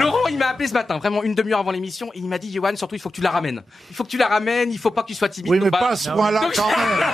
Laurent, il m'a appelé ce matin, vraiment une demi-heure avant l'émission, et il m'a dit, Johan, surtout, il faut que tu la ramènes. Il faut que tu la ramènes, il faut pas que tu sois timide. Oui, mais bah, pas à ce point-là, donc- quand même.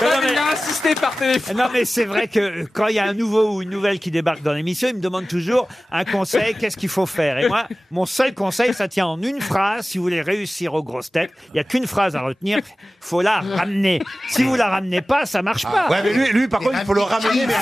Ouais, mais il a insisté par téléphone. Non mais c'est vrai que quand il y a un nouveau ou une nouvelle qui débarque dans l'émission, il me demande toujours un conseil, qu'est-ce qu'il faut faire? Et moi, mon seul conseil, ça tient en une phrase. Si vous voulez réussir aux grosses têtes, il n'y a qu'une phrase à retenir, faut la ramener. Si vous la ramenez pas, ça marche pas. Ouais, mais lui, lui, par contre, il faut le ramener, mais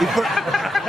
il faut,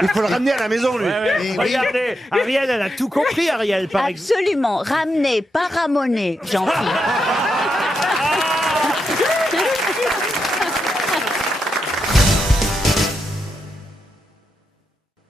il faut le ramener à la maison, lui. Et. Regardez, Ariel, elle a tout compris, Ariel, par exemple. Absolument. Ramener, pas ramoner, Jean-Philippe.